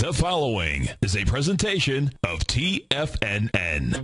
The following is a presentation of TFNN.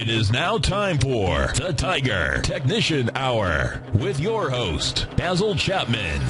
It is now time for the Tiger Technician Hour with your host, Basil Chapman.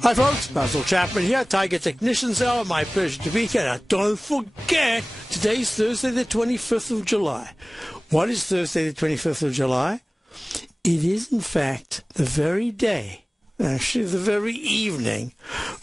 Hi folks, Basil Chapman here, Tiger Technicians Hour. My pleasure to be here. Now, don't forget, today's Thursday the 25th of July. What is Thursday the 25th of July? It is in fact the very day actually the very evening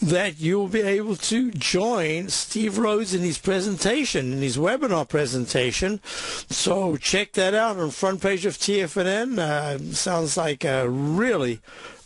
that you'll be able to join Steve Rhodes in his presentation, in his webinar presentation. So check that out on front page of TFNN. Uh, sounds like a really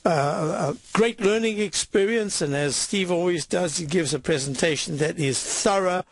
uh, a great learning experience, and as Steve always does, he gives a presentation that is thorough,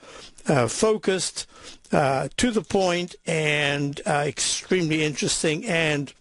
uh, focused, uh, to the point, and uh, extremely interesting, and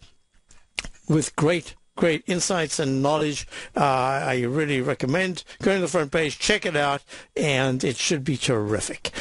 with great great insights and knowledge. Uh, I really recommend going to the front page, check it out, and it should be terrific.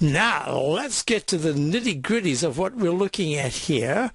Now, let's get to the nitty gritties of what we're looking at here.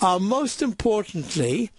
Uh, most importantly,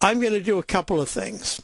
I'm going to do a couple of things.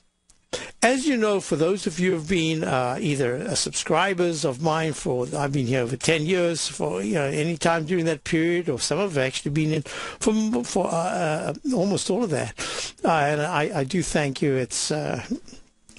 As you know, for those of you who have been uh, either uh, subscribers of mine for, I've been here over 10 years, for you know, any time during that period, or some have actually been in for, for uh, uh almost all of that. Uh, and I, I, do thank you. It's uh,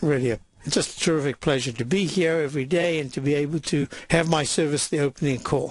really a it's just a terrific pleasure to be here every day and to be able to have my service the opening call.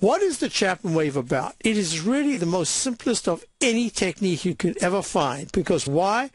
What is the Chapman Wave about? It is really the most simplest of any technique you could ever find. Because why?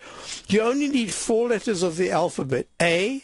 You only need four letters of the alphabet. A,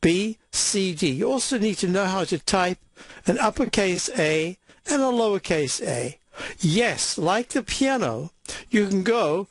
B, C, D. You also need to know how to type an uppercase A and a lowercase a. Yes, like the piano, you can go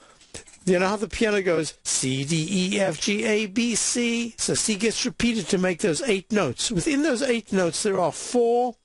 you know how the piano goes C, D, E, F, G, A, B, C? So C gets repeated to make those eight notes. Within those eight notes, there are four,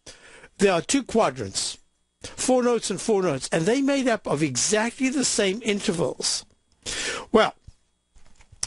there are two quadrants. Four notes and four notes. And they made up of exactly the same intervals. Well,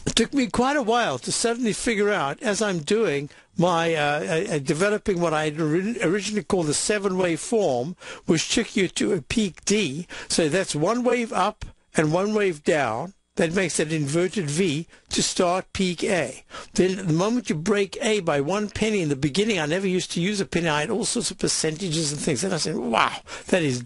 it took me quite a while to suddenly figure out as I'm doing my uh, uh, uh developing what I originally called the seven wave form, which took you to a peak D. So that's one wave up, and one wave down, that makes an inverted V to start peak A. Then the moment you break A by one penny in the beginning, I never used to use a penny. I had all sorts of percentages and things. And I said, wow, that is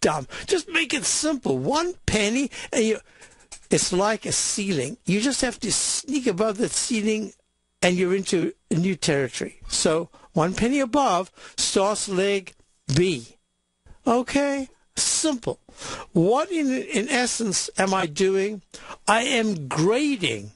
dumb. Just make it simple. One penny and you, it's like a ceiling. You just have to sneak above that ceiling and you're into a new territory. So one penny above starts leg B. Okay? Simple. What in, in essence am I doing? I am grading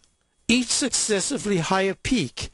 each successively higher peak.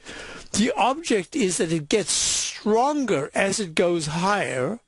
The object is that it gets stronger as it goes higher,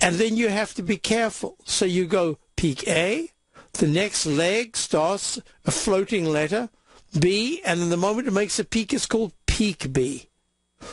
and then you have to be careful. So you go peak A, the next leg starts a floating letter, B, and then the moment it makes a peak, it's called peak B.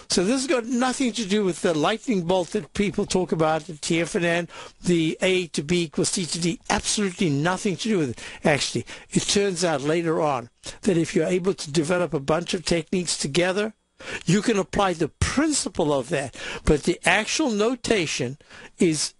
So this has got nothing to do with the lightning bolt that people talk about at TFNN, the A to B equals C to D. Absolutely nothing to do with it. Actually, it turns out later on that if you're able to develop a bunch of techniques together, you can apply the principle of that. But the actual notation is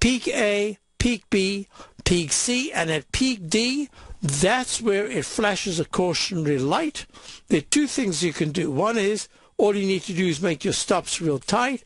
peak A, peak B, peak C, and at peak D, that's where it flashes a cautionary light. There are two things you can do. One is all you need to do is make your stops real tight,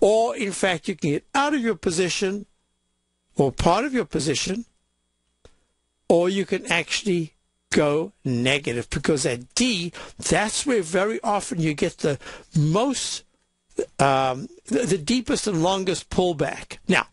or in fact, you can get out of your position or part of your position, or you can actually go negative because at D, that's where very often you get the most, um, the, the deepest and longest pullback. Now,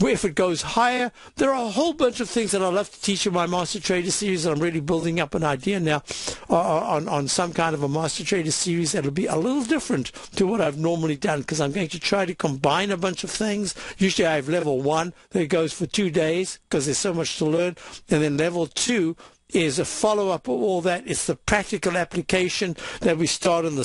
if it goes higher. There are a whole bunch of things that I love to teach in my Master Trader series, I'm really building up an idea now uh, uh, on, on some kind of a Master Trader series that'll be a little different to what I've normally done because I'm going to try to combine a bunch of things. Usually I have level one that goes for two days because there's so much to learn, and then level two is a follow up of all that. It's the practical application that we start on the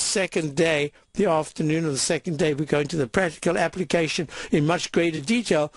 second day, the afternoon of the second day. We go into the practical application in much greater detail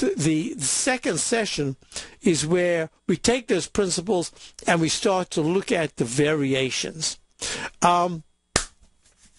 the, the second session is where we take those principles and we start to look at the variations. Um,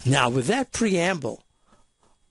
now, with that preamble,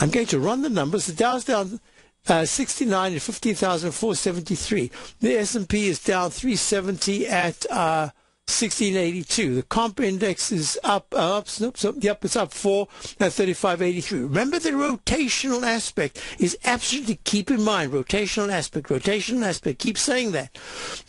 I'm going to run the numbers. The Dow's down uh, 69 at 15,473. The S&P is down 370 at uh, 1682. The comp index is up, uh, up, up, yep, it's up 4 at 3583. Remember the rotational aspect is absolutely keep in mind, rotational aspect, rotational aspect, keep saying that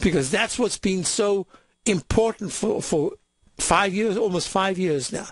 because that's what's been so important for, for five years, almost five years now.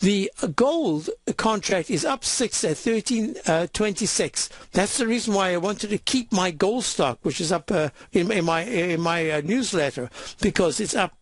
The gold contract is up six at thirteen uh. That's the reason why I wanted to keep my gold stock, which is up uh, in, in, my in my uh, newsletter, because it's up.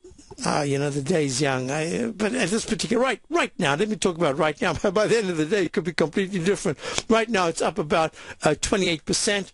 Ah, you know the day's young. I, but at this particular right, right now, let me talk about right now. By the end of the day, it could be completely different. Right now, it's up about uh, twenty eight percent.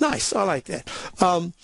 Nice, I like that. Um,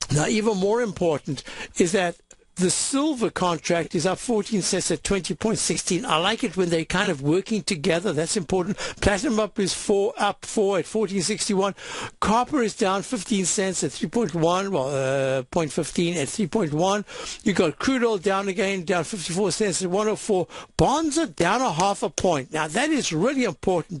now, even more important is that the silver contract is up 14 cents at 20.16. I like it when they're kind of working together. That's important. Platinum up is four up four at 14.61. Copper is down 15 cents at 3.1. Well, uh, 0.15 at 3.1. You got crude oil down again, down 54 cents at 104. Bonds are down a half a point. Now that is really important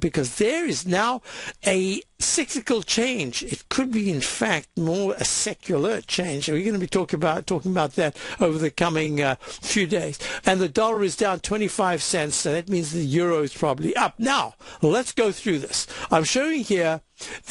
because there is now a cyclical change. It could be, in fact, more a secular change. We're going to be talking about talking about that over the coming uh, few days. And the dollar is down 25 cents, so that means the euro is probably up. Now, let's go through this. I'm showing here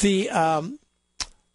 the um,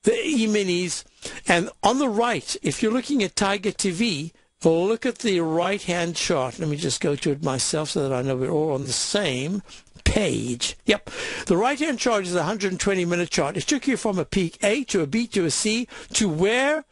the e-minis, and on the right, if you're looking at Tiger TV, look at the right-hand chart. Let me just go to it myself so that I know we're all on the same page. Yep. The right hand chart is a 120 minute chart. It took you from a peak A to a B to a C to where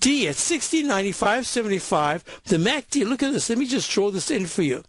D at 1695.75. The MACD, look at this. Let me just draw this in for you.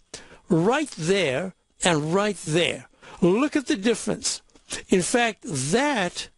Right there and right there. Look at the difference. In fact, that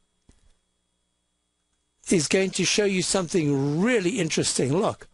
is going to show you something really interesting. Look.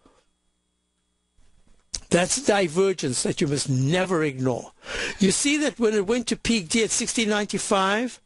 That's divergence that you must never ignore. You see that when it went to peak D at 1695,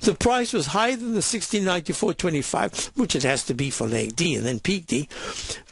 the price was higher than the 1694.25, which it has to be for leg D and then peak D.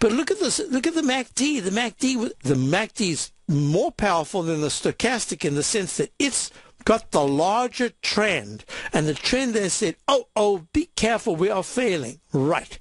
But look at this. Look at the MACD. The MACD, the MACD is more powerful than the stochastic in the sense that it's got the larger trend. And the trend there said, oh, oh, be careful, we are failing. Right.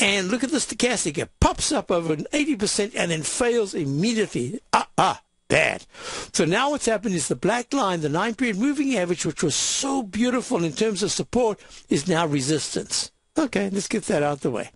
And look at the stochastic. It pops up over an 80% and then fails immediately. Ah, ah. Bad. So now what's happened is the black line, the nine period moving average, which was so beautiful in terms of support, is now resistance. Okay, let's get that out of the way.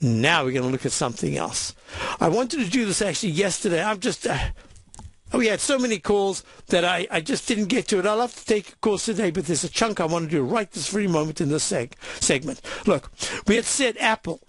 Now we're going to look at something else. I wanted to do this actually yesterday. I'm just, uh, we had so many calls that I, I just didn't get to it. I'll have to take a calls today, but there's a chunk I want to do right this very moment in this seg- segment. Look, we had said Apple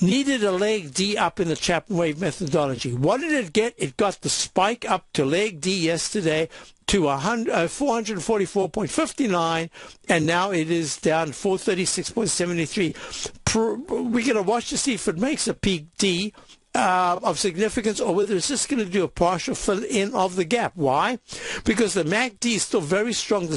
needed a leg D up in the Chapman wave methodology. What did it get? It got the spike up to leg D yesterday to uh, 444.59, and now it is down 436.73. We're going to watch to see if it makes a peak D uh, of significance or whether it's just going to do a partial fill in of the gap. Why? Because the MACD is still very strong. The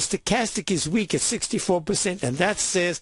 stochastic is weak at 64%, and that says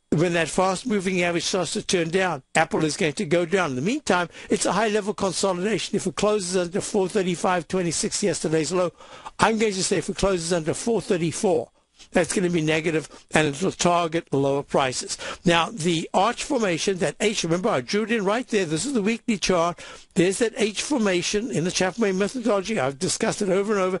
when that fast moving average starts to turn down, Apple is going to go down. In the meantime, it's a high level consolidation. If it closes under 435.26 yesterday's low, I'm going to say if it closes under 434, that's going to be negative and it'll target lower prices. Now, the arch formation, that H, remember I drew it in right there. This is the weekly chart. There's that H formation in the Chapman methodology. I've discussed it over and over.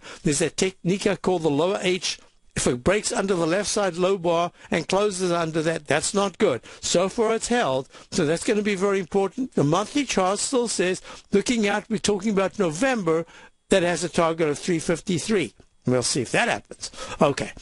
There's that technique I call the lower H. If it breaks under the left side low bar and closes under that, that's not good. So far it's held. So that's going to be very important. The monthly chart still says, looking out, we're talking about November, that has a target of 353. We'll see if that happens. Okay.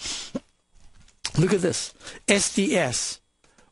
Look at this. SDS.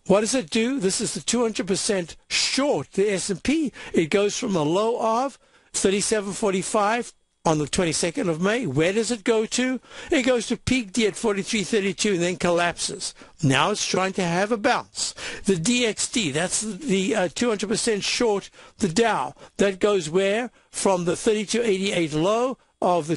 What does it do? This is the 200% short, the S&P. It goes from a low of 37.45 on the 22nd of May. Where does it go to? It goes to peak D at 43.32 and then collapses. Now it's trying to have a bounce. The DXD, that's the uh, 200% short, the Dow. That goes where? From the 32.88 low of the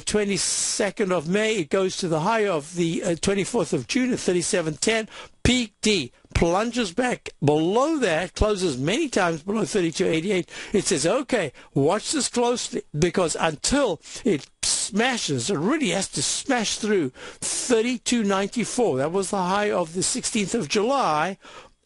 22nd of May. It goes to the high of the uh, 24th of June at 37.10. Peak D plunges back below that, closes many times below 32.88. It says, okay, watch this closely because until it smashes, it really has to smash through 32.94. That was the high of the 16th of July.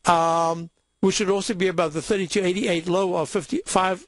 Um, which should also be above the 32.88 low of 55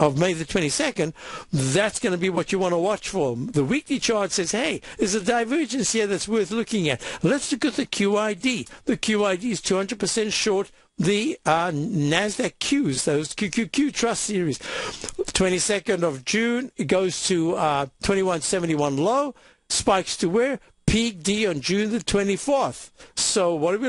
of May the 22nd, that's going to be what you want to watch for. The weekly chart says, hey, there's a divergence here that's worth looking at. Let's look at the QID. The QID is 200% short the uh, NASDAQ Qs, those QQQ Trust Series. 22nd of June, it goes to uh, 2171 low, spikes to where? Peak D on June the 24th. So what are we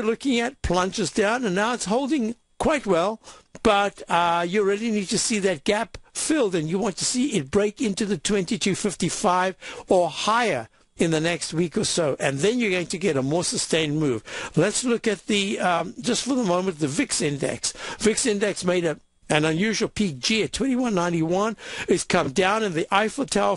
looking at? Plunges down, and now it's holding quite well, but uh, you really need to see that gap filled, and you want to see it break into the 2255 or higher in the next week or so, and then you're going to get a more sustained move. Let's look at the um, just for the moment the VIX index. VIX index made a an unusual peak G at 2191. It's come down in the Eiffel Tower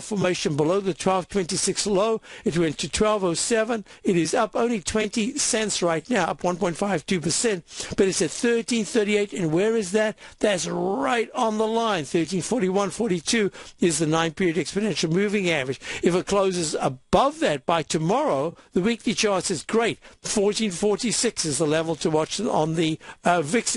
formation below the 1226 low. It went to 1207. It is up only 20 cents right now, up 1.52%, but it's at 1338. And where is that? That's right on the line. 1341.42 is the nine period exponential moving average. If it closes above that by tomorrow, the weekly chart says great. 1446 is the level to watch on the uh, VIX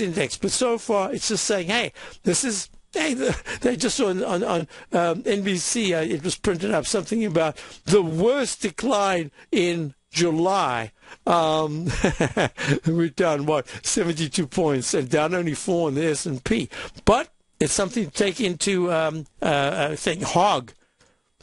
index. But so far, it's just saying, hey, this is Hey, they just on, on, on um, NBC, uh, it was printed up something about the worst decline in July. Um, we're down what 72 points and down only four in the S&P. But it's something to take into um, uh, uh thing. Hog,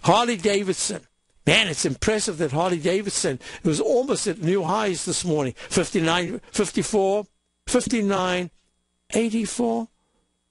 Harley Davidson. Man, it's impressive that Harley Davidson it was almost at new highs this morning. 59, 54, 59, 84.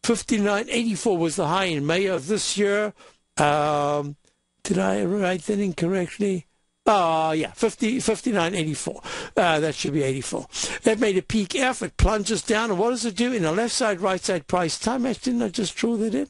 59.84 was the high in May of this year. Um, did I write that incorrectly? Oh, yeah, 50, 59.84. Uh, that should be 84. That made a peak F. It plunges down. And what does it do? In the left side, right side price time match, didn't I just draw that in?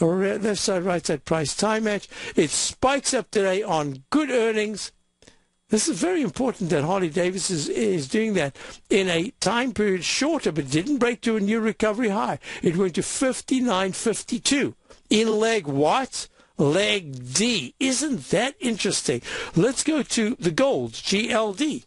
Or left side, right side price time match. It spikes up today on good earnings this is very important that Harley Davis is, is doing that in a time period shorter, but didn't break to a new recovery high. It went to 59.52 in leg what? Leg D. Isn't that interesting? Let's go to the gold, GLD.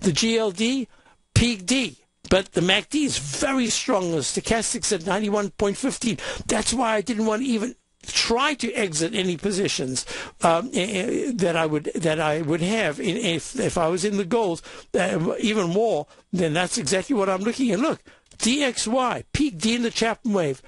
The GLD, peak D. But the MACD is very strong. The stochastics at 91.15. That's why I didn't want to even try to exit any positions um, that I would that I would have in, if if I was in the gold uh, even more. Then that's exactly what I'm looking at. Look, DXY peak D in the Chapman wave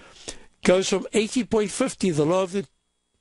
goes from 80.50, the low of the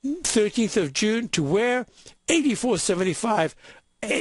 13th of June, to where 84.75.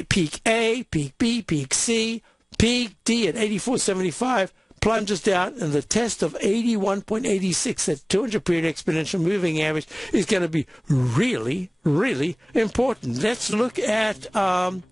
Peak A, peak B, peak C, peak D at 84.75 plunges down, and the test of 81.86, that 200 period exponential moving average, is going to be really, really important. Let's look at um,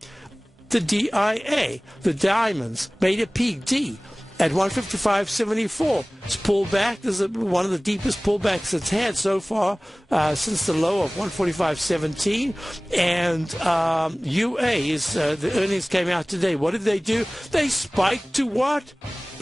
the DIA, the diamonds, made a peak D at 155.74. It's pulled back. This is one of the deepest pullbacks it's had so far uh, since the low of 145.17. And um, UA is uh, the earnings came out today. What did they do? They spiked to what?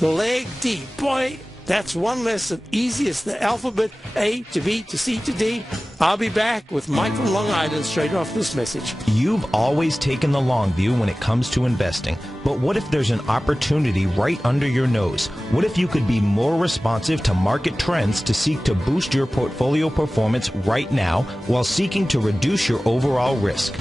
Leg D. Boy, that's one lesson. Easy as the alphabet A to B to C to D. I'll be back with Mike from Long Island straight off this message. You've always taken the long view when it comes to investing. But what if there's an opportunity right under your nose? What if you could be more responsive to market trends to seek to boost your portfolio performance right now while seeking to reduce your overall risk?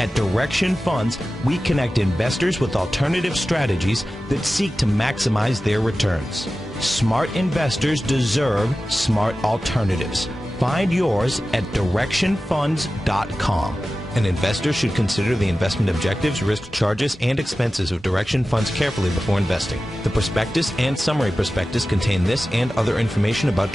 At Direction Funds, we connect investors with alternative strategies that seek to maximize their returns. Smart investors deserve smart alternatives. Find yours at directionfunds.com. An investor should consider the investment objectives, risk charges, and expenses of Direction Funds carefully before investing. The prospectus and summary prospectus contain this and other information about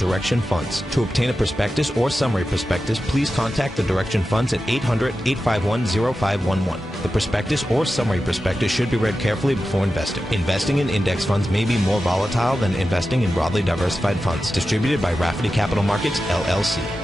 Direction Funds. To obtain a prospectus or summary prospectus, please contact the Direction Funds at 800-851-0511. The prospectus or summary prospectus should be read carefully before investing. Investing in index funds may be more volatile than investing in broadly diversified funds. Distributed by Rafferty Capital Markets, LLC.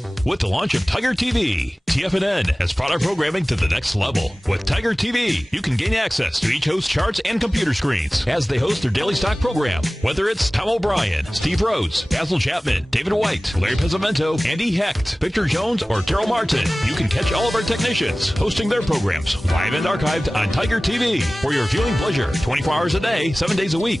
With the launch of Tiger TV, TFNN has brought our programming to the next level. With Tiger TV, you can gain access to each host's charts and computer screens as they host their daily stock program. Whether it's Tom O'Brien, Steve Rhodes, Basil Chapman, David White, Larry Pesavento, Andy Hecht, Victor Jones, or Daryl Martin, you can catch all of our technicians hosting their programs live and archived on Tiger TV for your viewing pleasure 24 hours a day, 7 days a week.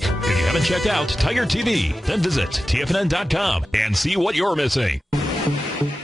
If you haven't checked out Tiger TV, then visit TFNN.com and see what you're missing.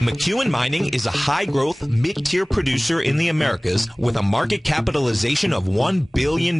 McEwen Mining is a high-growth, mid-tier producer in the Americas with a market capitalization of $1 billion.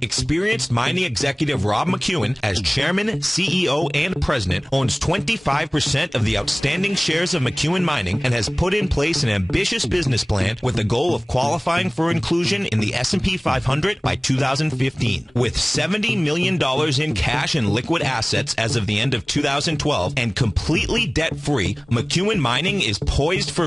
Experienced mining executive Rob McEwen, as chairman, CEO, and president, owns 25% of the outstanding shares of McEwen Mining and has put in place an ambitious business plan with the goal of qualifying for inclusion in the S&P 500 by 2015. With $70 million in cash and liquid assets as of the end of 2012 and completely debt-free, McEwen Mining is poised for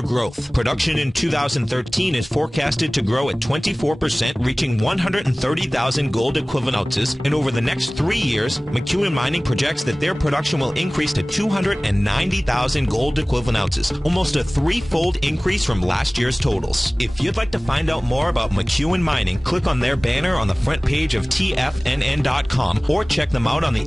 growth. Production in 2013 is forecasted to grow at 24%, reaching 130,000 gold equivalent ounces. And over the next three years, McEwen Mining projects that their production will increase to 290,000 gold equivalent ounces, almost a threefold increase from last year's totals. If you'd like to find out more about McEwen Mining, click on their banner on the front page of TFNN.com or check them out on the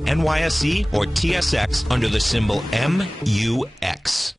NYSE or TSX under the symbol MUX.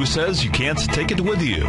Who says you can't take it with you?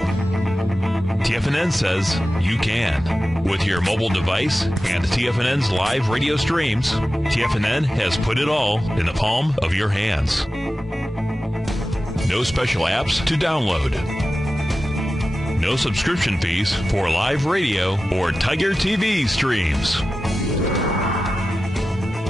TFNN says you can. With your mobile device and TFNN's live radio streams, TFNN has put it all in the palm of your hands. No special apps to download. No subscription fees for live radio or Tiger TV streams.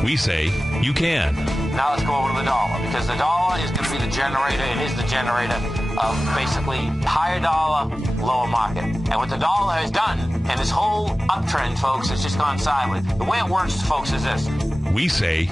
We say you can. Now let's go over to the dollar because the dollar is going to be the generator. It is the generator of basically higher dollar, lower market. And what the dollar has done, and this whole uptrend, folks, has just gone sideways. The way it works, folks, is this. We say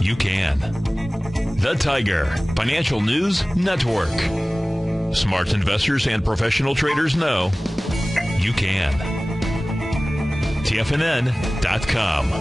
you can. The Tiger Financial News Network. Smart investors and professional traders know you can. TFNN.com.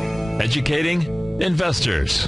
Educating investors.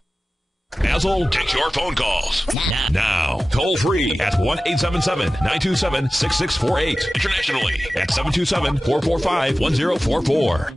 Basil takes your phone calls. Now. Toll free at 1 877 927 6648. Internationally at 727 445 1044.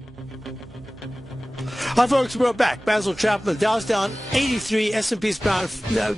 Hi, folks. We're back. Basil Chapman. Dow's down 83. S&P's down,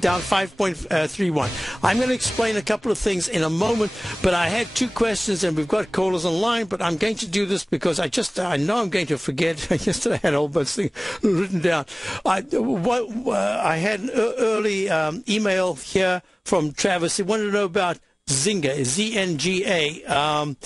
down 5.31. I'm going to explain a couple of things in a moment, but I had two questions, and we've got callers online, but I'm going to do this because I just, I know I'm going to forget. Yesterday I had all bunch things written down. I, what, uh, I had an early um, email here from Travis. He wanted to know about Zynga, Z-N-G-A. Um,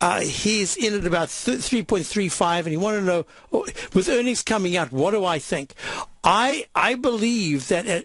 uh, he's in at about 3.35, and he wanted to know, oh, with earnings coming out, what do I think? I I believe that at,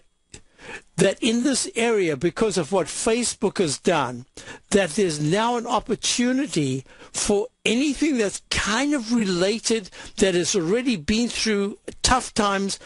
that in this area, because of what Facebook has done, that there's now an opportunity for anything that's kind of related, that has already been through tough times,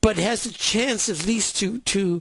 but has a chance at least to to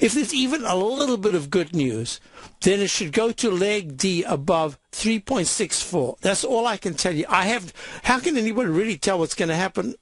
if there's even a little bit of good news, then it should go to leg D above 3.64. That's all I can tell you. I have. How can anyone really tell what's going to happen?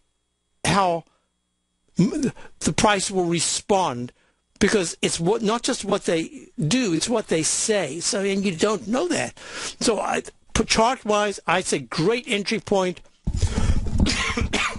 How the price will respond? Because it's what not just what they do; it's what they say. So, and you don't know that. So, I, chart wise, I'd say great entry point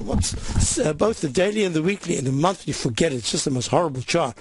uh, both the daily and the weekly and the monthly, forget it, it's just the most horrible chart.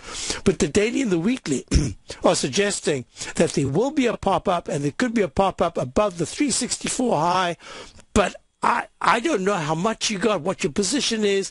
But the daily and the weekly are suggesting that there will be a pop up and there could be a pop up above the 364 high, but I, I don't know how much you got, what your position is.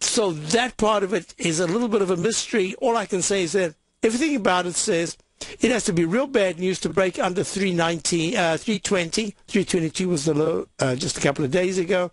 So that part of it is a little bit of a mystery. All I can say is that everything about it says it has to be real bad news to break under 390, uh, 320. 322 was the low uh, just a couple of days ago.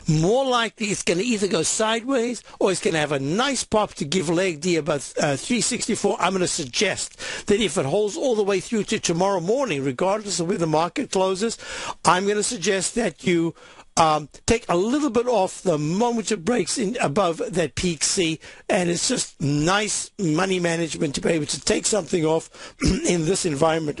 More likely it's going to either go sideways or it's going to have a nice pop to give leg D about uh, 364. I'm going to suggest that if it holds all the way through to tomorrow morning, regardless of where the market closes, I'm going to suggest that you um, take a little bit off the moment it breaks in above that peak C, and it's just nice money management to be able to take something off in this environment.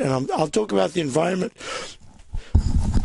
And i will talk about the environment.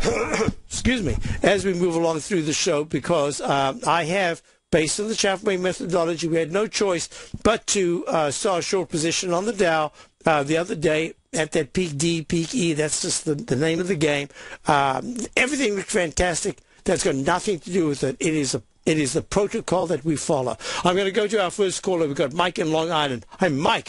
excuse me, as we move along through the show, because um, I have based on the Chapman methodology, we had no choice but to uh, start a short position on the Dow uh, the other day at that peak D, peak E. That's just the, the name of the game. Um, everything looked fantastic. That's got nothing to do with it. It is a it is the protocol that we follow. I'm going to go to our first caller. We've got Mike in Long Island. Hi, Mike.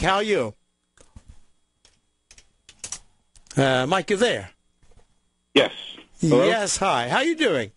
How are you? Uh, Mike, you there? Yes. Hello? Yes. Hi. How are you doing?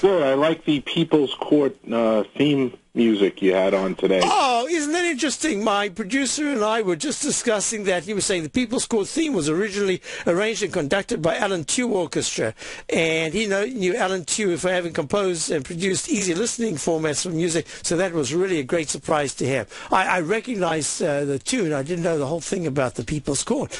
Good. I like the People's Court uh, theme music you had on today. Oh, isn't that interesting? My producer and I were just discussing that. He was saying the People's Court theme was originally arranged and conducted by Alan Tew Orchestra. And he know, knew Alan Tew for having composed and produced easy listening formats for music. So that was really a great surprise to him. I, I recognized uh, the tune. I didn't know the whole thing about the People's Court.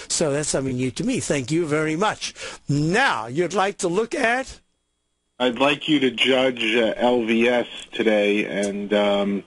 So that's something new to me. Thank you very much. Now, you'd like to look at I'd like you to judge uh, LVS today and um,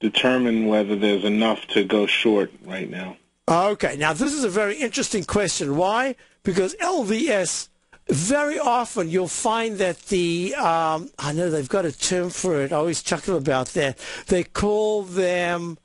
determine whether there's enough to go short right now. Okay, now this is a very interesting question. Why? Because LVS, very often you'll find that the, um, I know they've got a term for it, I always chuckle about that. They call them,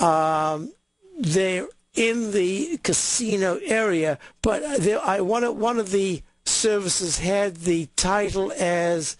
um, they're in the casino area, but I, one, one of the services had the title as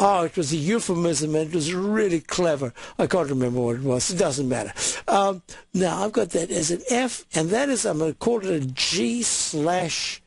Oh, it was a euphemism and it was really clever. I can't remember what it was. It doesn't matter. Um, now I've got that as an F, and that is, I'm going to call it a G slash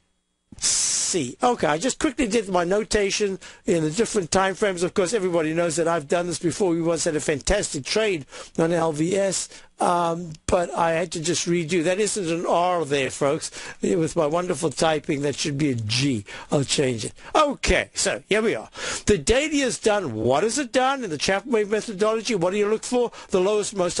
C. Okay, I just quickly did my notation in the different time frames. Of course, everybody knows that I've done this before. We once had a fantastic trade on LVS. Um, but I had to just redo. That isn't an R there, folks. With my wonderful typing, that should be a G. I'll change it. Okay, so here we are. The data is done. What is it done in the Chapman wave methodology? What do you look for? The lowest, most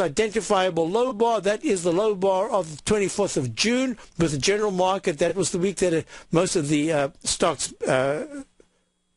identifiable low bar. That is the low bar of the 24th of June with the general market. That was the week that uh, most of the uh, stocks. Uh,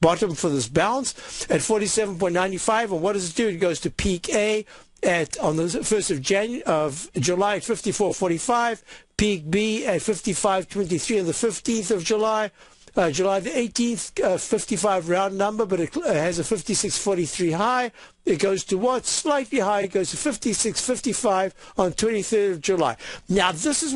bottom for this bounce at 47.95 and what does it do it goes to peak a at on the 1st of January of July at 54.45, peak B at 55.23 on the 15th of July. Uh, July the 18th, uh, 55 round number, but it uh, has a 56.43 high. It goes to what? Slightly higher. It goes to 56.55 on 23rd of July. Now, this is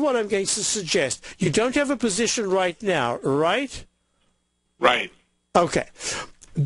what I'm going to suggest. You don't have a position right now, right? Right. Okay.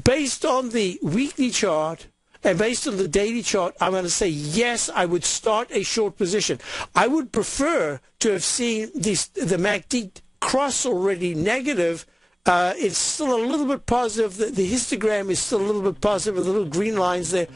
Based on the weekly chart, and based on the daily chart, I'm going to say yes, I would start a short position. I would prefer to have seen the MACD cross already negative. Uh, it's still a little bit positive. The, the histogram is still a little bit positive with the little green lines there.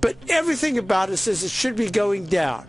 But everything about it says it should be going down.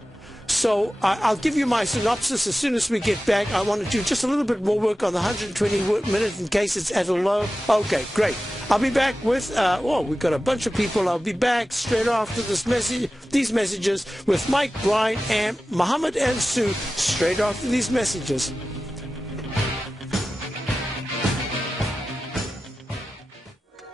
So I'll give you my synopsis as soon as we get back. I want to do just a little bit more work on the 120 minutes in case it's at a low. Okay, great. I'll be back with, uh, oh, we've got a bunch of people. I'll be back straight after this message, these messages with Mike, Brian, and Muhammad and Sue straight after these messages.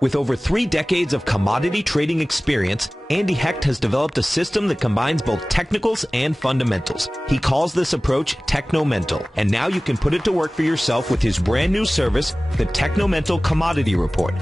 With over three decades of commodity trading experience, Andy Hecht has developed a system that combines both technicals and fundamentals. He calls this approach Technomental, and now you can put it to work for yourself with his brand new service, the Technomental Commodity Report.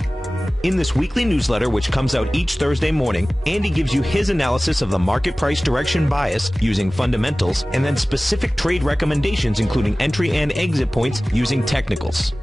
In this weekly newsletter, which comes out each Thursday morning, Andy gives you his analysis of the market price direction bias using fundamentals, and then specific trade recommendations including entry and exit points using technicals.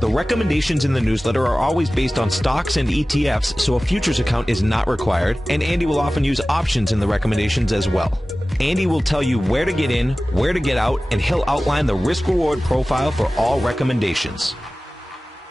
The recommendations in the newsletter are always based on stocks and ETFs, so a futures account is not required, and Andy will often use options in the recommendations as well. Andy will tell you where to get in, where to get out, and he'll outline the risk-reward profile for all recommendations.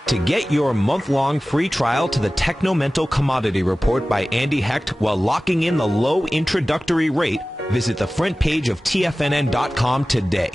To get your month-long free trial to the Technomental Commodity Report by Andy Hecht while locking in the low introductory rate, visit the front page of TFNN.com today.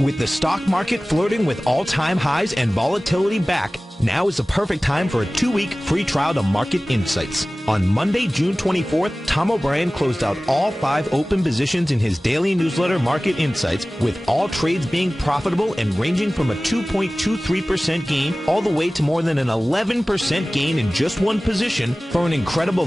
With the stock market flirting with all-time highs and volatility back, now is the perfect time for a two-week free trial to Market Insights. On Monday, June 24th, Tom O'Brien closed out all five open positions in his daily newsletter Market Insights, with all trades being profitable and ranging from a 2.23% gain all the way to more than an 11% gain in just one position for an incredible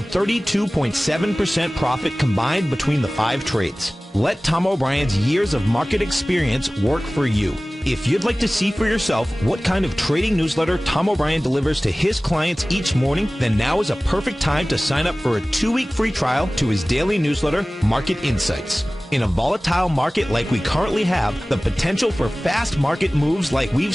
32.7% profit combined between the five trades. Let Tom O'Brien's years of market experience work for you. If you'd like to see for yourself what kind of trading newsletter Tom O'Brien delivers to his clients each morning, then now is a perfect time to sign up for a two-week free trial to his daily newsletter, Market Insights. In a volatile market like we currently have, the potential for fast market moves like we've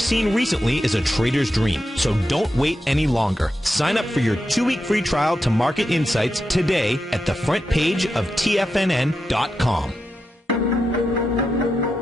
seen recently is a trader's dream. So don't wait any longer. Sign up for your two-week free trial to Market Insights today at the front page of TFNN.com.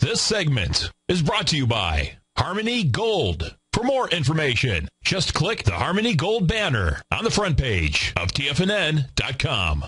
This segment is brought to you by Harmony Gold. For more information, just click the Harmony Gold banner on the front page of TFNN.com.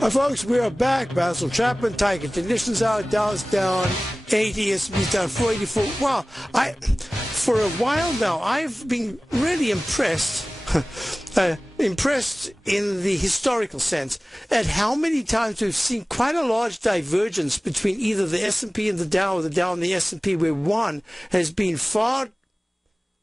Hi, folks, we are back. Basil Chapman, Tiger Technicians Hour, Dow's down 80, S&P's down 484. Wow, I, for a while now, I've been really impressed uh, impressed in the historical sense at how many times we've seen quite a large divergence between either the S&P and the Dow or the Dow and the S&P where one has been far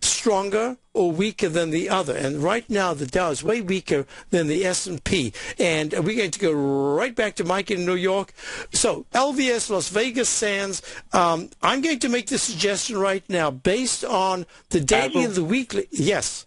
stronger or weaker than the other. And right now, the Dow is way weaker than the S&P. And we're going to go right back to Mike in New York. So LVS, Las Vegas Sands. Um, I'm going to make the suggestion right now based on the daily and the weekly. Yes.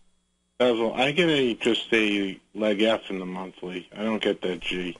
Basil, I get a just a leg F in the monthly. I don't get that G.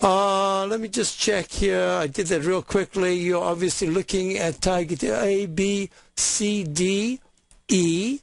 Uh, let me just check here. I did that real quickly. You're obviously looking at target A, B, C, D, E.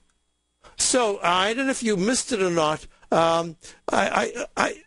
So I don't know if you missed it or not. Um, I, I, I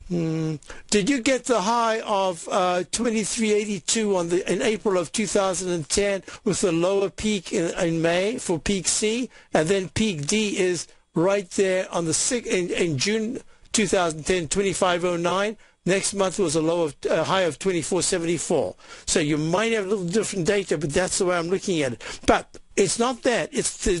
Hmm. Did you get the high of uh, 2382 on the in April of 2010 with the lower peak in, in May for peak C, and then peak D is right there on the six, in, in June 2010 2509. Next month was a low of uh, high of 2474. So you might have a little different data, but that's the way I'm looking at it. But it's not that. It's the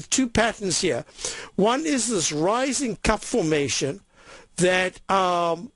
two patterns here. One is this rising cup formation that um,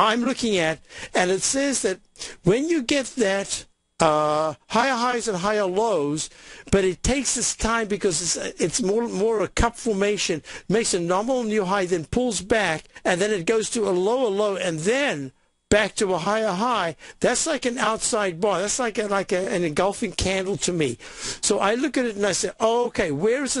I'm looking at, and it says that when you get that uh, higher highs and higher lows, but it takes its time because it's, it's more more a cup formation, makes a nominal new high, then pulls back, and then it goes to a lower low, and then back to a higher high, that's like an outside bar. That's like a, like a, an engulfing candle to me. So I look at it and I say, oh, okay, where is the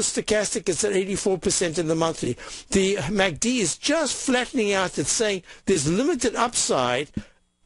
stochastic? It's at 84% in the monthly. The MACD is just flattening out. It's saying there's limited upside.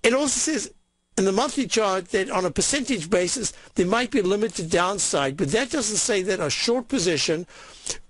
It also says in the monthly chart that on a percentage basis there might be a limited downside, but that doesn't say that a short position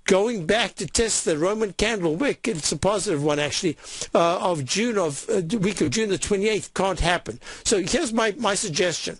going back to test the Roman candle wick, it's a positive one actually, uh, of June of uh, week of June the 28th can't happen. So here's my, my suggestion.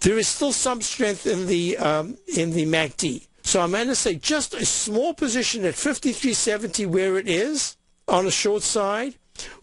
There is still some strength in the um, in the MACD. So I'm going to say just a small position at 53.70 where it is on a short side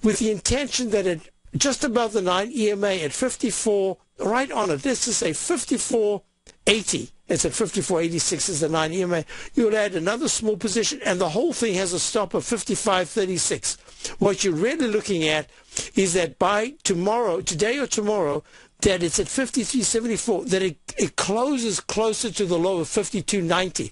with the intention that it just above the 9 EMA at 54, right on it, let's just say 54.80 it's at 54.86 is the 9 EMA. You'll add another small position, and the whole thing has a stop of 55.36. What you're really looking at is that by tomorrow, today or tomorrow, that it's at 53.74, that it, it closes closer to the low of 52.90.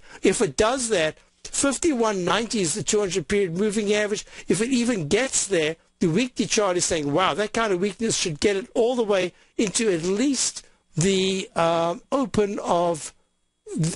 If it does that, 51.90 is the 200 period moving average. If it even gets there, the weekly chart is saying, wow, that kind of weakness should get it all the way into at least the um, open of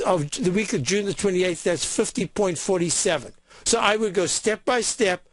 of the week of June the 28th, that's 50.47. So I would go step by step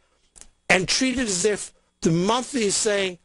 and treat it as if the monthly is saying,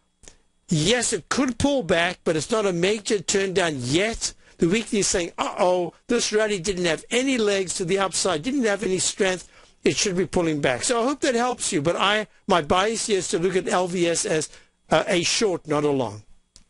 yes, it could pull back, but it's not a major turn down yet. The weekly is saying, uh-oh, this rally didn't have any legs to the upside, didn't have any strength. It should be pulling back. So I hope that helps you. But I, my bias here is to look at LVS as uh, a short, not a long.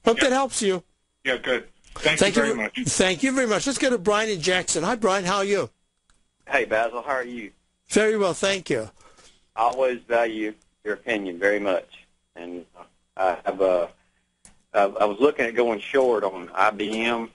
Hope yeah. that helps you. Yeah, good. Thank, thank you very you, much. Thank you very much. Let's go to Brian and Jackson. Hi, Brian. How are you? Hey, Basil. How are you? Very well, thank you. I always value your opinion very much, and I have a. I was looking at going short on IBM,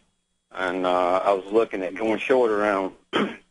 and uh, I was looking at going short around,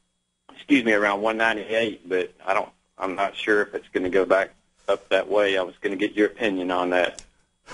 excuse me, around 198. But I don't. I'm not sure if it's going to go back up that way. I was going to get your opinion on that.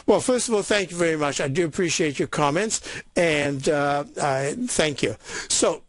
Well, first of all, thank you very much. I do appreciate your comments, and uh, thank you. So,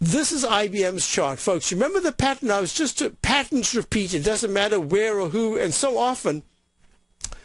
this is IBM's chart, folks. Remember the pattern? I was just to, patterns repeat. It doesn't matter where or who, and so often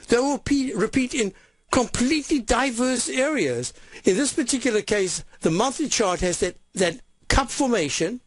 they will repeat, repeat in completely diverse areas. In this particular case, the monthly chart has that, that cup formation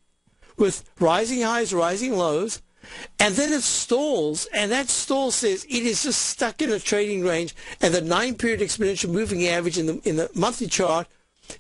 with rising highs, rising lows, and then it stalls, and that stall says it is just stuck in a trading range, and the nine-period exponential moving average in the in the monthly chart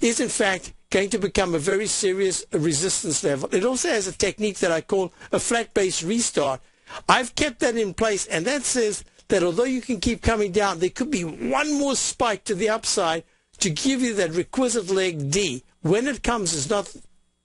is in fact going to become a very serious resistance level. It also has a technique that I call a flat base restart. I've kept that in place, and that says that although you can keep coming down, there could be one more spike to the upside to give you that requisite leg D. When it comes is not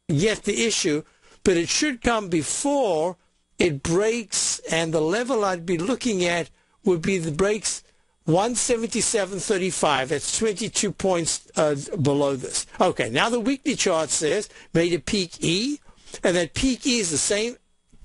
yet the issue, but it should come before it breaks, and the level I'd be looking at would be the breaks 177.35. That's 22 points uh, below this. Okay, now the weekly chart says made a peak E, and that peak E is the same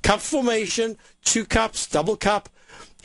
cup formation, two cups, double cup,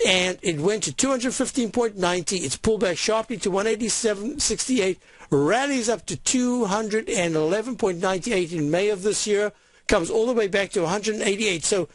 and it went to 215.90. It's pulled back sharply to 187.68, rallies up to 211.98 in May of this year, comes all the way back to 188. So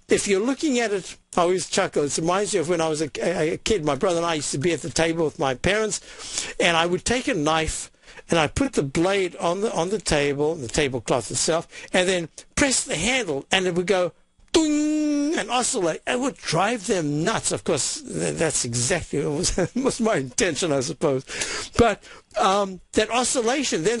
if you're looking at it, I always chuckle. It reminds me of when I was a, a, kid. My brother and I used to be at the table with my parents, and I would take a knife and I put the blade on the on the table, the tablecloth itself, and then press the handle, and it would go and oscillate. It would drive them nuts. Of course, that's exactly what was, was my intention, I suppose. But um, that oscillation then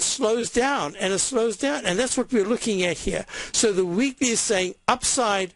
slows down, and it slows down, and that's what we're looking at here. So the weekly is saying upside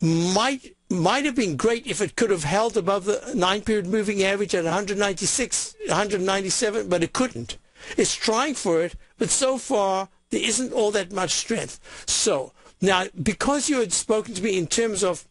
might might have been great if it could have held above the nine period moving average at 196, 197, but it couldn't. It's trying for it, but so far there isn't all that much strength. So now, because you had spoken to me in terms of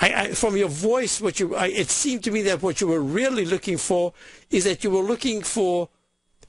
I, I, from your voice, what you I, it seemed to me that what you were really looking for is that you were looking for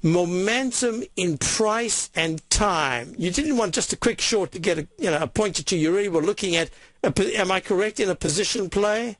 momentum in price and time. You didn't want just a quick short to get a you know a point or two. You really were looking at. A, am I correct in a position play?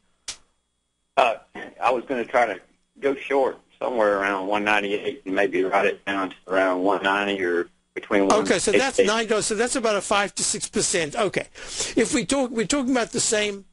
Uh, I was going to try to go short somewhere around 198 and maybe write it down to around 190 or between. Okay, so that's nine. So that's about a five to six percent. Okay, if we talk, we're talking about the same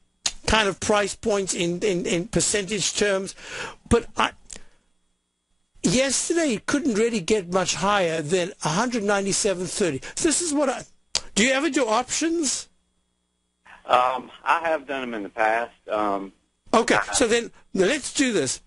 kind of price points in, in, in percentage terms. But I, yesterday it couldn't really get much higher than 197.30. This is what I. Do you ever do options? Um, I have done them in the past. Um, Okay, so then let's do this.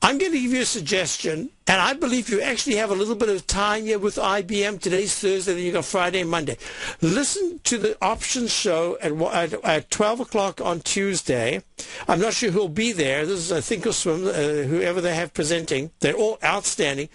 I'm going to give you a suggestion, and I believe you actually have a little bit of time here with IBM. Today's Thursday, then you got Friday and Monday. Listen to the options show at, at, at 12 o'clock on Tuesday. I'm not sure who'll be there. This is, I think, Swim, uh, whoever they have presenting. They're all outstanding.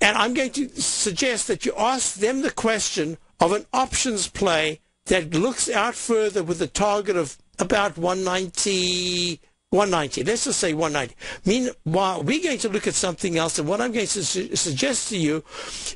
And I'm going to suggest that you ask them the question of an options play that looks out further with a target of about 190 190. Let's just say 190. Meanwhile, we're going to look at something else, and what I'm going to su- suggest to you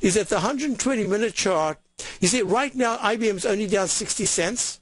is that the 120 minute chart. You see, right now IBM is only down 60 cents.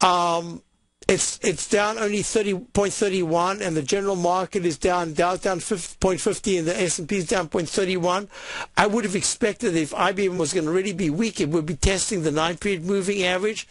Um, it's it's down only 30.31, and the general market is down down down 0.50, and the S&P is down 0.31. I would have expected if IBM was going to really be weak, it would be testing the nine-period moving average.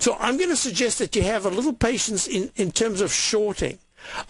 So I'm going to suggest that you have a little patience in, in terms of shorting.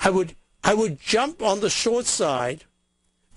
I would I would jump on the short side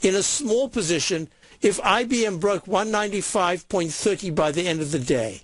in a small position if IBM broke 195.30 by the end of the day.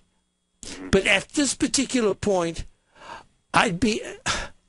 But at this particular point, I'd be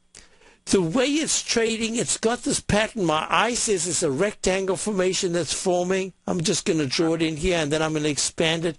the way it's trading, it's got this pattern. My eye says it's a rectangle formation that's forming. I'm just going to draw it in here and then I'm going to expand it.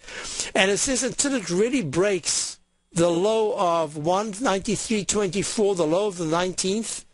And it says until it really breaks the low of 193.24, the low of the 19th,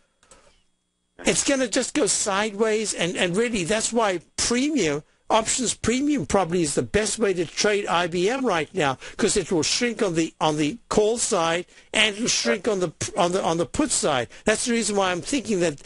it's going to just go sideways. And, and really, that's why premium, options premium probably is the best way to trade IBM right now because it will shrink on the on the call side and it will shrink on the on the on the put side. That's the reason why I'm thinking that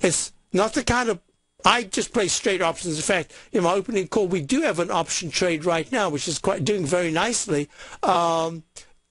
it's not the kind of I just play straight options. In fact, in my opening call, we do have an option trade right now, which is quite doing very nicely. Um,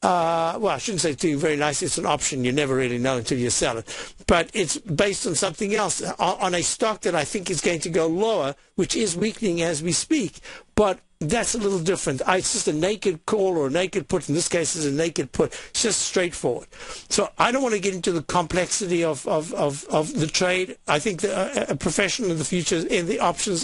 uh, well, I shouldn't say it's doing very nice. It's an option. You never really know until you sell it. But it's based on something else, on a stock that I think is going to go lower, which is weakening as we speak. But that's a little different. It's just a naked call or a naked put. In this case, it's a naked put. It's just straightforward. So I don't want to get into the complexity of, of, of, of the trade. I think a professional in the future in the options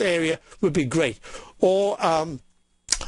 area would be great. Or um,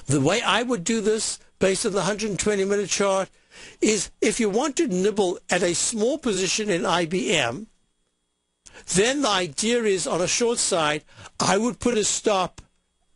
the way I would do this based on the 120 minute chart is if you want to nibble at a small position in IBM, then the idea is on a short side, I would put a stop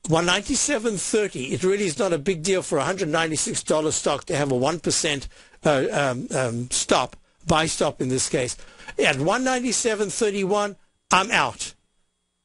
197.30. It really is not a big deal for a $196 stock to have a 1% uh, um, um, stop, buy stop in this case. At 197.31, I'm out.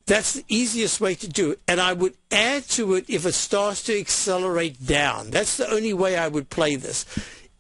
That's the easiest way to do it. And I would add to it if it starts to accelerate down. That's the only way I would play this.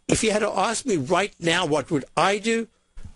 If you had to ask me right now, what would I do?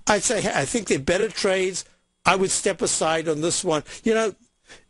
I'd say, hey, I think they're better trades. I would step aside on this one. You know,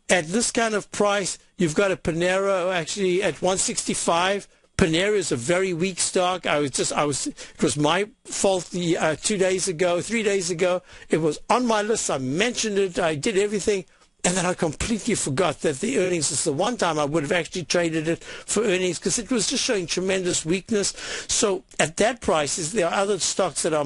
at this kind of price, you've got a Panera actually at 165. Panera is a very weak stock. I was just, I was, it was my fault the, uh, two days ago, three days ago. It was on my list. I mentioned it. I did everything. And then I completely forgot that the earnings is the one time I would have actually traded it for earnings because it was just showing tremendous weakness. So at that price, there are other stocks that are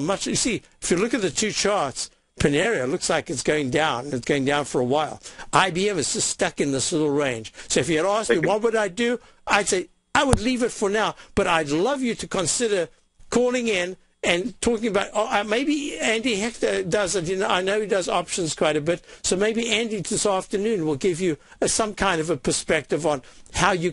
much. You see, if you look at the two charts, Panera looks like it's going down. It's going down for a while. IBM is just stuck in this little range. So if you had asked me what would I do, I'd say I would leave it for now. But I'd love you to consider calling in and talking about oh, uh, maybe Andy Hector does it. You know, I know he does options quite a bit. So maybe Andy this afternoon will give you a, some kind of a perspective on how you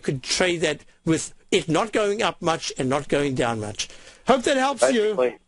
could trade that with it not going up much and not going down much. Hope that helps basically, you.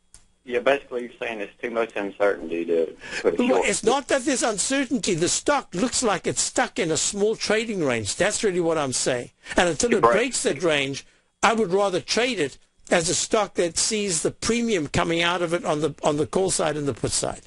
Yeah, basically you're saying there's too much uncertainty to put short. It's not that there's uncertainty. The stock looks like it's stuck in a small trading range. That's really what I'm saying. And until it breaks that range, I would rather trade it as a stock that sees the premium coming out of it on the on the call side and the put side.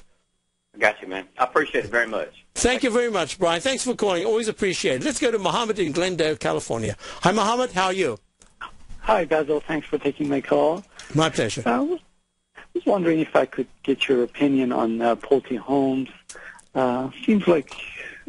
I got you, man. I appreciate it very much. Thank you very much, Brian. Thanks for calling. Always appreciate it. Let's go to Mohammed in Glendale, California. Hi, Mohammed. How are you? Hi, Basil. Thanks for taking my call. My pleasure. I was, was wondering if I could get your opinion on uh, Pulte Homes. Uh, seems like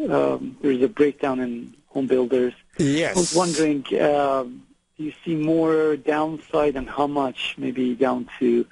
um, there's a breakdown in home builders. Yes. I was wondering, um, do you see more downside and how much? Maybe down to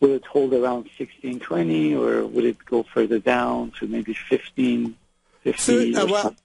will it hold around 1620 or would it go further down to maybe 15? So, uh, well,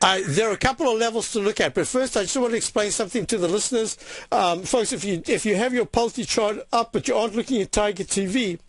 uh, there are a couple of levels to look at, but first I just want to explain something to the listeners, um, folks. If you if you have your Pulte chart up, but you aren't looking at Tiger TV,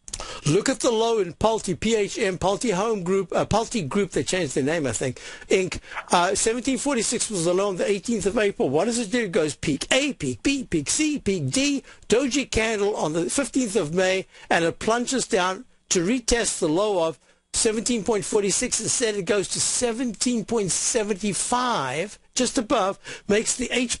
Look at the low in Pulte, PHM, Pulte Home Group, uh, Pulte Group, they changed their name, I think, Inc. Uh, 1746 was the low on the 18th of April. What does it do? It goes peak A, peak B, peak C, peak D, doji candle on the 15th of May, and it plunges down to retest the low of 17.46. Instead, it goes to 17.75, just above, makes the H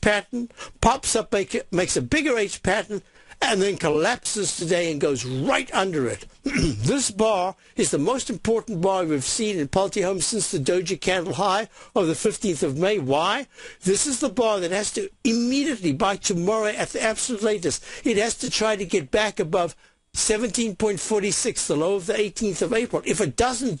pattern, pops up, make it, makes a bigger H pattern, and then collapses today and goes right under it. this bar is the most important bar we've seen in Pulte Home since the Doji candle high of the 15th of May. Why? This is the bar that has to immediately, by tomorrow at the absolute latest, it has to try to get back above 17.46, the low of the 18th of April. If it doesn't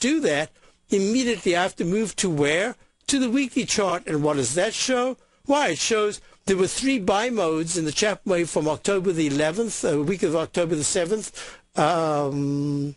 do that, immediately I have to move to where? To the weekly chart. And what does that show? Why, it shows there were three buy modes in the Chapman wave from October the 11th, a week of October the 7th. Um,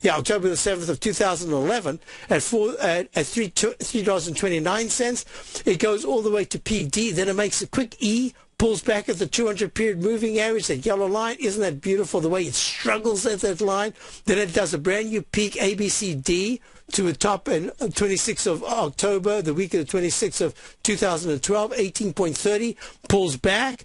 yeah, October the 7th of 2011 at, four, at, at three, $3.29. It goes all the way to PD. Then it makes a quick E, pulls back at the 200 period moving average, that yellow line. Isn't that beautiful the way it struggles at that line? Then it does a brand new peak ABCD to a top uh, in 26th of October, the week of the 26th of 2012, 18.30, pulls back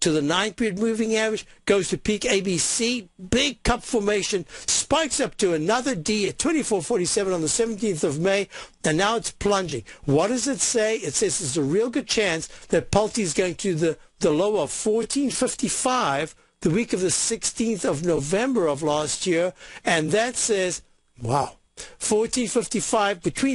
to the nine period moving average, goes to peak ABC, big cup formation, spikes up to another D at 24.47 on the 17th of May, and now it's plunging. What does it say? It says there's a real good chance that Pulte is going to the, the low of 14.55 the week of the 16th of November of last year, and that says, wow, 1455, between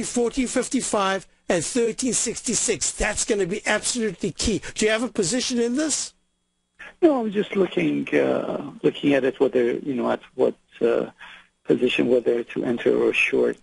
1455 and 1366. That's going to be absolutely key. Do you have a position in this? No, I'm just looking uh, looking at it whether you know at what uh, position whether to enter or short.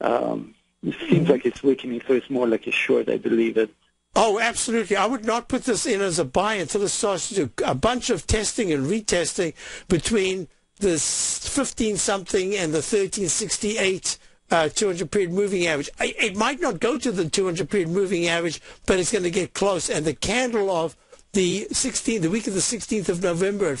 Um, it seems like it's weakening, so it's more like a short. I believe it. Oh, absolutely. I would not put this in as a buy until it starts to do a bunch of testing and retesting between the 15 something and the 1368 uh, 200 period moving average. It might not go to the 200 period moving average, but it's going to get close. And the candle of the 16th, the week of the 16th of November at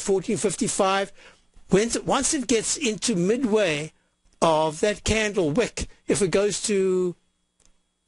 1455, when, once it gets into midway of that candle wick, if it goes to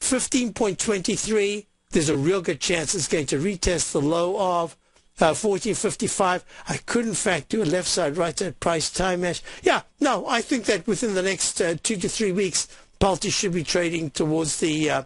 15.23, there's a real good chance it's going to retest the low of uh, 1455. I could, in fact, do a left side, right side price time match. Yeah, no, I think that within the next uh, two to three weeks, Pulte should be trading towards the uh,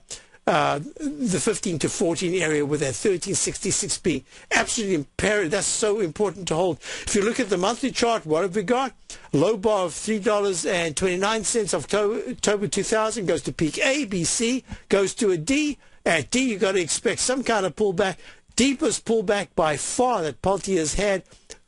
uh, the 15 to 14 area with that 1366p. Absolutely imperative. That's so important to hold. If you look at the monthly chart, what have we got? Low bar of $3.29 October, October 2000 goes to peak A, B, C, goes to a D. At D, you've got to expect some kind of pullback deepest pullback by far that Pulte has had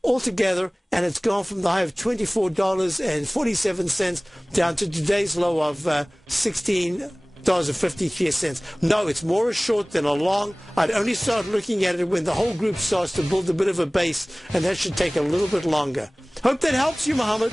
altogether, and it's gone from the high of $24.47 down to today's low of uh, 16 dollars and fifty three cents. No, it's more a short than a long. I'd only start looking at it when the whole group starts to build a bit of a base, and that should take a little bit longer. Hope that helps you, Mohammed.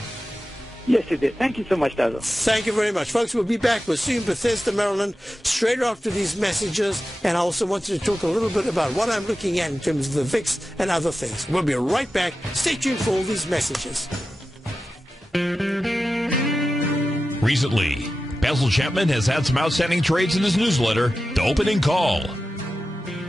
Yes, it did. Thank you so much, Basil. Thank you very much. Folks, we'll be back. We'll see you in Bethesda, Maryland, straight after these messages. And I also wanted to talk a little bit about what I'm looking at in terms of the VIX and other things. We'll be right back. Stay tuned for all these messages. Recently, Basil Chapman has had some outstanding trades in his newsletter, The Opening Call.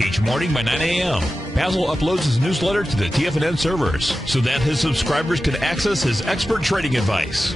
Each morning by 9 a.m., Basil uploads his newsletter to the TFNN servers so that his subscribers can access his expert trading advice.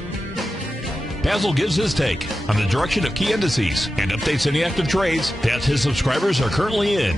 Basil gives his take on the direction of key indices and updates any active trades that his subscribers are currently in.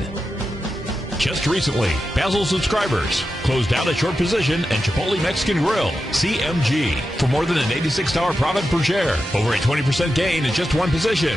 Just recently, Basil subscribers closed out a short position in Chipotle Mexican Grill, CMG, for more than an $86 profit per share, over a 20% gain in just one position.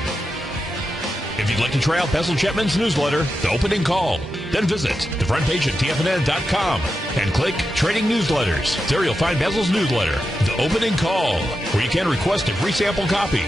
If you'd like to try out Basil Chapman's newsletter, The Opening Call, then visit the front page at TFNN.com and click Trading Newsletters. There you'll find Basil's newsletter, The Opening Call, where you can request a free sample copy.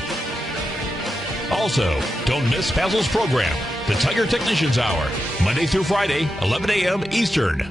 Also, don't miss Basil's program, The Tiger Technicians Hour, Monday through Friday, 11 a.m. Eastern,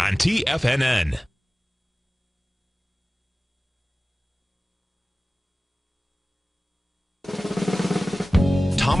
on TFNN.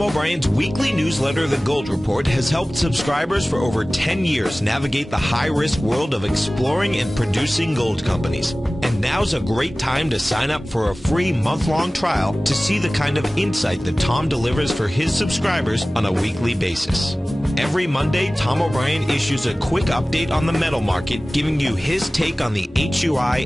Tom O'Brien's weekly newsletter, The Gold Report, has helped subscribers for over 10 years navigate the high-risk world of exploring and producing gold companies. And now's a great time to sign up for a free month-long trial to see the kind of insight that Tom delivers for his subscribers on a weekly basis. Every Monday, Tom O'Brien issues a quick update on the metal market, giving you his take on the HUI,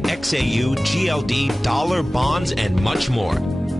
XAU, GLD, dollar, bonds, and much more.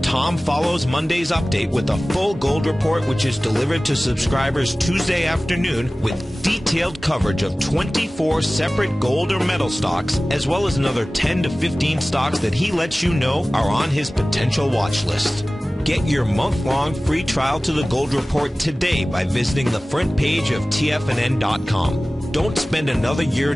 Tom follows Monday's update with a full gold report, which is delivered to subscribers Tuesday afternoon with detailed coverage of 24 separate gold or metal stocks, as well as another 10 to 15 stocks that he lets you know are on his potential watch list. Get your month-long free trial to the Gold Report today by visiting the front page of tfnn.com. Don't spend another year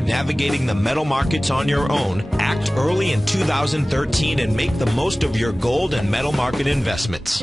navigating the metal markets on your own. Act early in 2013 and make the most of your gold and metal market investments.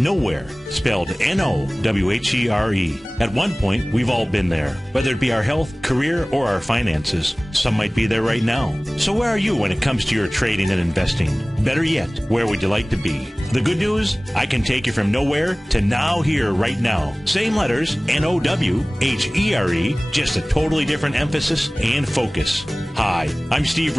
Nowhere, spelled N-O-W-H-E-R-E. At one point, we've all been there, whether it be our health, career, or our finances. Some might be there right now. So where are you when it comes to your trading and investing? Better yet, where would you like to be? The good news, I can take you from nowhere to now here right now. Same letters, N-O-W-H-E-R-E, just a totally different emphasis and focus. Hi, I'm Steve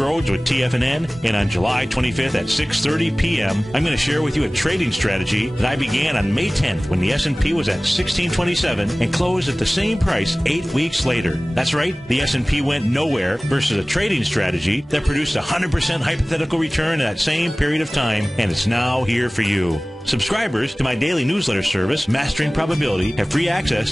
Rhodes with TFNN, and on July 25th at 6.30 p.m., I'm going to share with you a trading strategy that I began on May 10th when the S&P was at 1627 and closed at the same price eight weeks later. That's right, the S&P went nowhere versus a trading strategy that produced a 100% hypothetical return in that same period of time, and it's now here for you. Subscribers to my daily newsletter service, Mastering Probability, have free access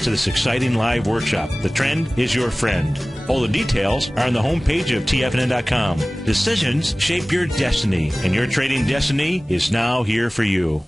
to this exciting live workshop. The trend is your friend. All the details are on the homepage of TFNN.com. Decisions shape your destiny, and your trading destiny is now here for you.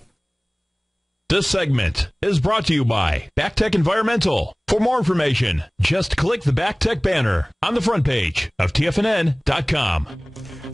This segment is brought to you by Backtech Environmental. For more information, just click the Backtech banner on the front page of TFNN.com.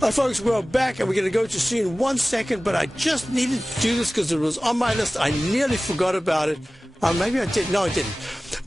Hi, folks, we're back and we're going to go to see in one second, but I just needed to do this because it was on my list. I nearly forgot about it. Uh, maybe I did. No, I didn't.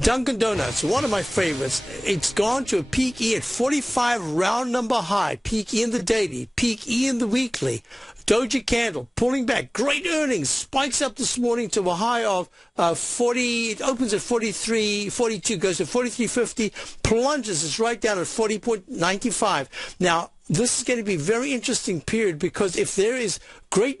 Dunkin' Donuts, one of my favorites. It's gone to a peak E at 45 round number high. Peak E in the daily, peak E in the weekly. Doji Candle pulling back. Great earnings. Spikes up this morning to a high of uh, 40. It opens at 43, 42, goes to 43.50, plunges. It's right down at 40.95. Now, this is going to be a very interesting period because if there is great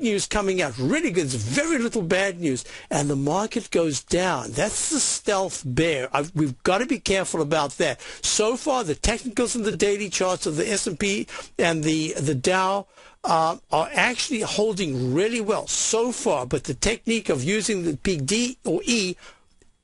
news coming out, really good, very little bad news, and the market goes down, that's the stealth bear. I've, we've got to be careful about that. So far, the technicals and the daily charts of the S&P and the the Dow uh, are actually holding really well so far, but the technique of using the peak D or E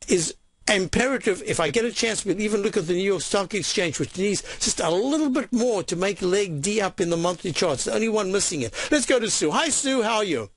is imperative. If I get a chance we'll even look at the New York Stock Exchange which needs just a little bit more to make leg D up in the monthly charts. The only one missing it. Let's go to Sue. Hi Sue. How are you?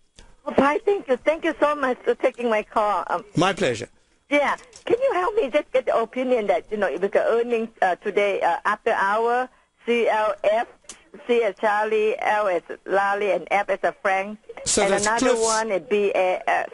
Hi thank you. Thank you so much for taking my call. Um, my pleasure. yeah. Can you help me just get the opinion that you know with the earnings uh, today uh, after hour CLF C as Charlie, L as Lally, and F as a Frank. So and another Cliffs. one is BAS.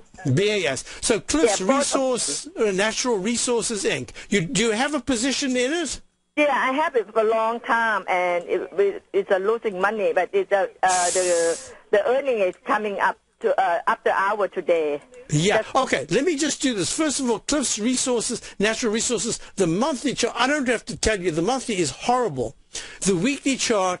BAS. So Cliffs Yeah, Resource, uh, Natural Resources Inc. You do you have a position in it? Yeah, I have it for a long time, and it, it, it's a losing money, but it's uh, the the earning is coming up to uh, after hour today. Yeah. That's- Okay. Let me just do this. First of all, Cliffs Resources, Natural Resources, the monthly chart, I don't have to tell you, the monthly is horrible. The weekly chart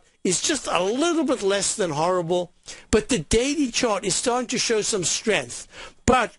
is just a little bit less than horrible, but the daily chart is starting to show some strength. But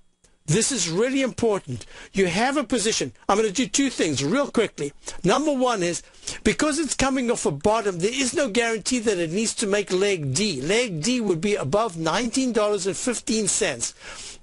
This is really important. You have a position. I'm going to do two things real quickly. Number one is because it's coming off a bottom, there is no guarantee that it needs to make leg D. Leg D would be above $19.15.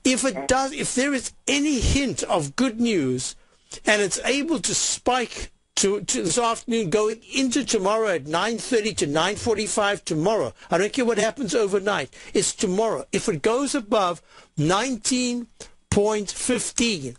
If it does, if there is any hint of good news and it's able to spike to, to this afternoon going into tomorrow at 9.30 to 9.45 tomorrow. I don't care what happens overnight. It's tomorrow. If it goes above 19.15,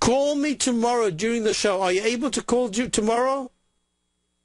call me tomorrow during the show. Are you able to call you tomorrow?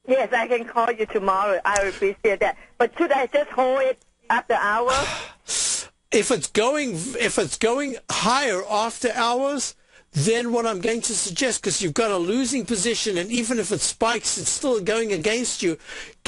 Yes, I can call you tomorrow. I appreciate that. But should I just hold it after hours? If it's going, if it's going higher after hours, then what I'm going to suggest, because you've got a losing position, and even if it spikes, it's still going against you,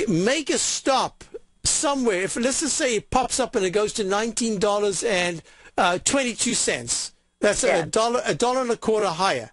make a stop somewhere. If let's just say it pops up and it goes to nineteen dollars and uh, twenty-two that's yeah. a dollar, a dollar and a quarter higher.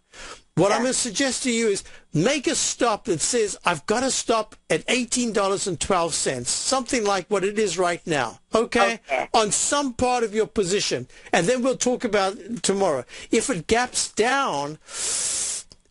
What yeah. I'm going to suggest to you is make a stop that says, I've got to stop at $18.12, something like what it is right now, okay? okay? On some part of your position. And then we'll talk about tomorrow. If it gaps down,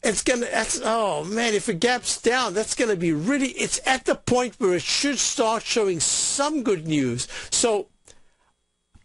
it's going to, oh man, if it gaps down, that's going to be really, it's at the point where it should start showing some good news. So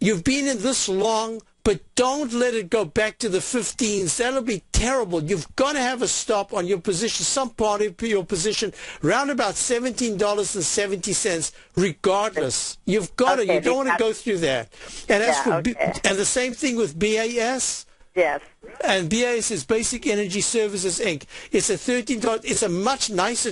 you've been in this long but don't let it go back to the 15s. That'll be terrible. You've got to have a stop on your position, some part of your position, round about $17.70, regardless. You've got okay, to. You don't want to go through that. And as yeah, for okay. B, and the same thing with BAS. Yes. And BAS is Basic Energy Services Inc. It's a thirteen. It's a much nicer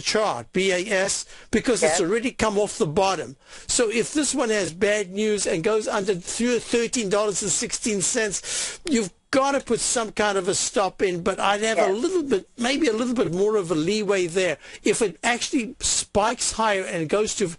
chart, BAS, because yes. it's already come off the bottom. So if this one has bad news and goes under thirteen dollars and sixteen cents, you've got to put some kind of a stop in. But I'd have yes. a little bit, maybe a little bit more of a leeway there. If it actually spikes higher and goes to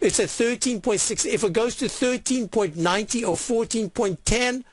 it's at 13.6. If it goes to 13.90 or 14.10,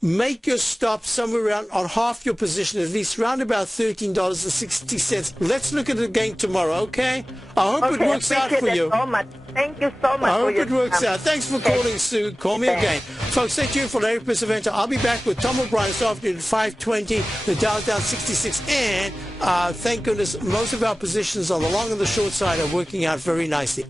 make your stop somewhere around on half your position, at least around about $13.60. Let's look at it again tomorrow, okay? I hope okay, it works out for you. So much. Thank you so much. I hope it works time. out. Thanks for calling, Sue. Call me again. Folks, stay tuned for Larry Pesavento. I'll be back with Tom O'Brien this afternoon at 520. The Dow's down 66. And uh, thank goodness most of our positions on the long and the short side are working out very nicely.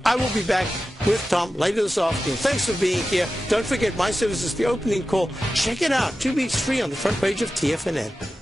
I will be back with Tom later this afternoon. Thanks for being here. Don't forget, my service is the opening call. Check it out. Two weeks free on the front page of TFNN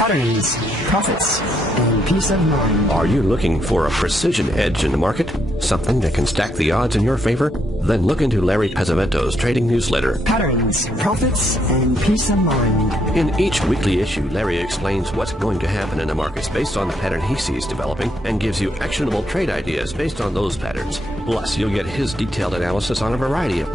patterns, profits, and peace of mind. Are you looking for a precision edge in the market? Something that can stack the odds in your favor? Then look into Larry Pesavento's trading newsletter. Patterns, profits, and peace of mind. In each weekly issue, Larry explains what's going to happen in the markets based on the pattern he sees developing and gives you actionable trade ideas based on those patterns. Plus, you'll get his detailed analysis on a variety of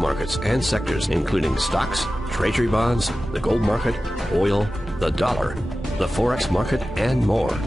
markets and sectors, including stocks, treasury bonds, the gold market, oil, the dollar, the Forex market, and more.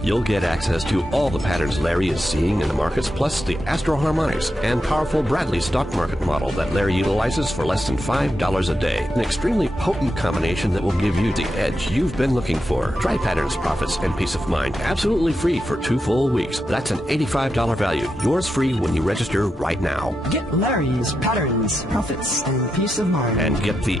You'll get access to all the patterns Larry is seeing in the markets, plus the Astro Harmonics and powerful Bradley stock market model that Larry utilizes for less than $5 a day. An extremely potent combination that will give you the edge you've been looking for. Try patterns, profits, and peace of mind absolutely free for two full weeks. That's an $85 value. Yours free when you register right now. Get Larry's patterns, profits, and peace of mind. And get the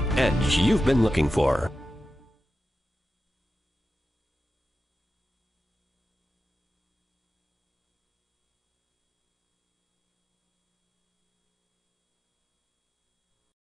edge you've been looking for.